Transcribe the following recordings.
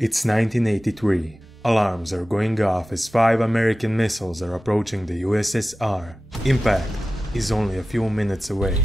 It's 1983. Alarms are going off as five American missiles are approaching the USSR. Impact is only a few minutes away.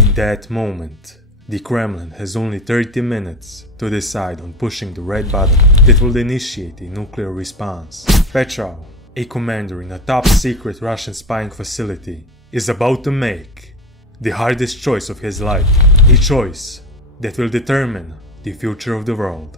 In that moment, the Kremlin has only 30 minutes to decide on pushing the red button that will initiate a nuclear response. Petrov, a commander in a top secret Russian spying facility, is about to make the hardest choice of his life. A choice that will determine the future of the world.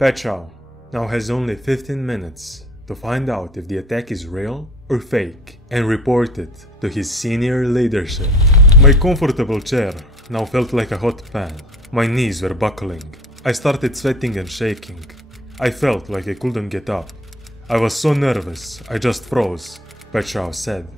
Petrov now has only 15 minutes to find out if the attack is real or fake and report it to his senior leadership. My comfortable chair now felt like a hot pan. My knees were buckling. I started sweating and shaking. I felt like I couldn't get up. I was so nervous, I just froze, Petrov said.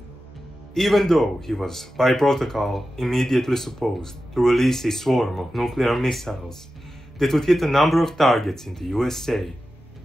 Even though he was, by protocol, immediately supposed to release a swarm of nuclear missiles that would hit a number of targets in the USA.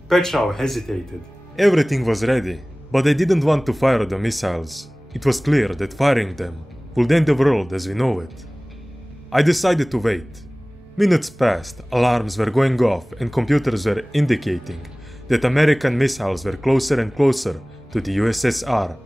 Petrov hesitated. Everything was ready, but I didn't want to fire the missiles. It was clear that firing them would end the world as we know it. I decided to wait. Minutes passed, alarms were going off, and computers were indicating that American missiles were closer and closer to the USSR.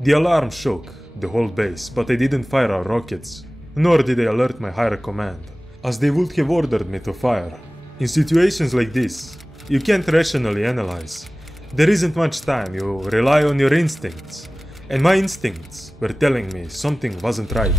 The alarm shook the whole base, but I didn't fire our rockets, nor did I alert my higher command as they would have ordered me to fire. In situations like this, you can't rationally analyze. There isn't much time, you rely on your instincts. And my instincts were telling me something wasn't right.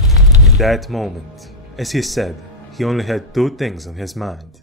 In that moment, as he said, he only had two things on his mind.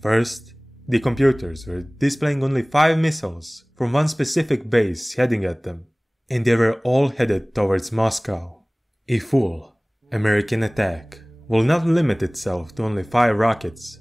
First, the computers were displaying only five missiles from one specific base heading at them, and they were all headed towards Moscow. A full American attack will not limit itself to only five rockets.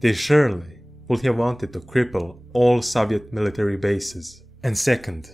They surely would have wanted to cripple all Soviet military bases. And second,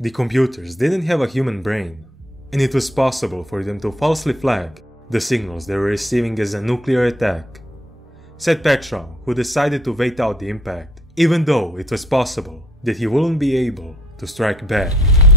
the computers didn't have a human brain, and it was possible for them to falsely flag the signals they were receiving as a nuclear attack. Said Petrov, who decided to wait out the impact, even though it was possible that he wouldn't be able to strike back.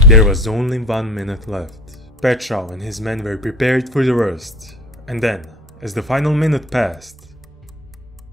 There was only one minute left. Petrov and his men were prepared for the worst, and then, as the final minute passed,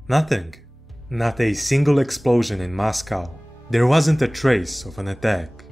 nothing. Not a single explosion in Moscow. There wasn't a trace of an attack.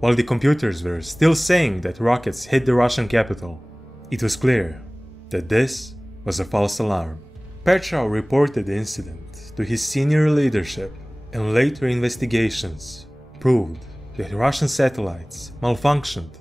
While the computers were still saying that rockets hit the Russian capital, it was clear that this was a false alarm. Petrov reported the incident to his senior leadership, and later investigations proved that Russian satellites malfunctioned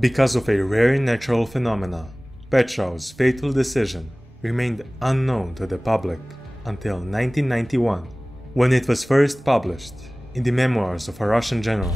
because of a rare natural phenomena Petrov's fatal decision remained unknown to the public until 1991, when it was first published in the memoirs of a Russian general.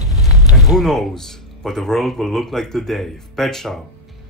And who knows what the world will look like today if Petrov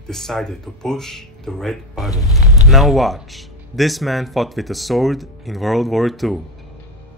decided to push the red button. Now watch, this man fought with a sword in World War II.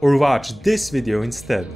Or watch this video instead.